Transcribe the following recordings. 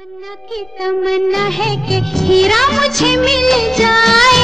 पन्ना की तमन्ना है कि हीरा मुझे मिल जाए।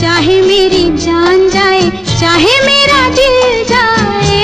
चाहे मेरी जान जाए, चाहे मेरा दिल जाए।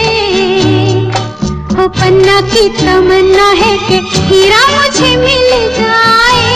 ओ पन्ना की तमन्ना है कि हीरा मुझे मिल जाए।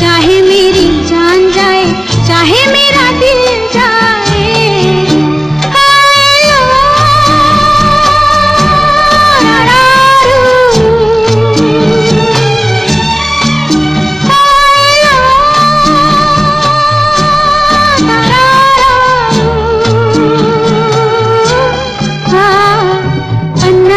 चाहे मेरी जान जाए, चाहे मेरा दिल जाए।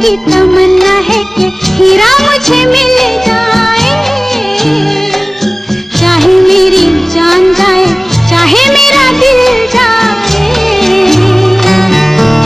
की तमन्ना है कि हीरा मुझे मिल